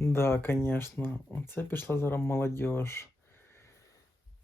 Да, конечно. Оце пішла зараз молодіж.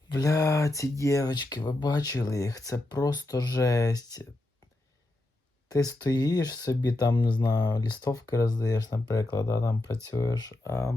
Бля, ці дівчатки, ви бачили їх? Це просто жесть. Ти стоїш собі там, не знаю, лістовки роздаєш, наприклад, а там працюєш. А,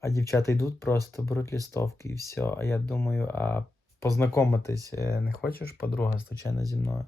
а дівчата йдуть просто, беруть лістовки і все. А я думаю, а познайомитись е, не хочеш, подруга, случайно зі мною?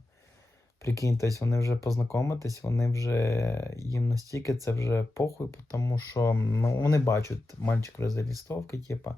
Прикинь, тобто вони вже познайомитись, вони вже їм настільки це вже похуй, тому що ну, вони бачать, мальчик роздає лістовки, типа,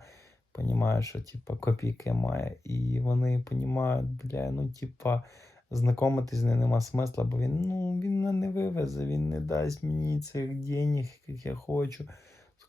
понімає, що типа копійки має. І вони понімають, бля, ну типа, знайомитись з ним нема смисла, бо він, ну, він мене не вивезе, він не дасть мені цих денег, яких я хочу.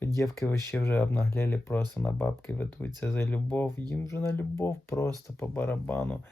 Дівки вообще вже обнаглели просто на бабки ведуться за любов. Їм вже на любов просто по барабану.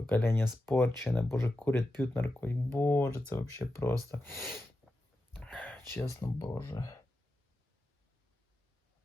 Покоління спорчене, боже, курять, п'ють наркотик. Боже, це вообще просто. Чесно, боже.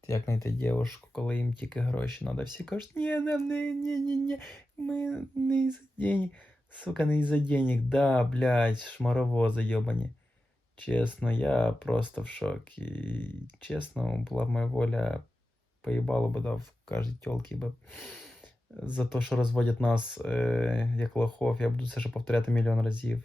Як знайти дівушку, коли їм тільки гроші треба. Всі кажуть, ні, нам не, ні, ні, ні, ми не із-за денег. Сука, не із-за денег. Да, блядь, шмарово йобані. Чесно, я просто в шокі. І, чесно, була б моя воля, поїбало би дав кожній тёлки би за те, що розводять нас е, як лохов. Я буду це ще повторяти мільйон разів.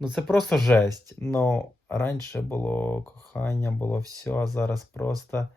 Ну, це просто жесть. Ну, раніше було кохання, було все, а зараз просто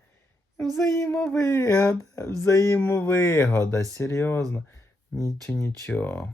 взаємовигода, взаємовигода, серйозно. Нічого, нічого.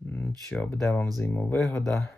Нічого, буде вам взаємовигода.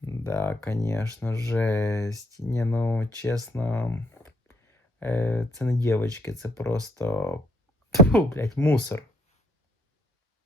Да, конечно, жесть. Не, ну, чесно, е, це не дівчатки, це просто. Тьфу, блядь, мусор.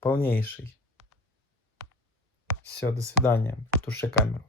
Полнейший. Все, до свидания. Туши камеру.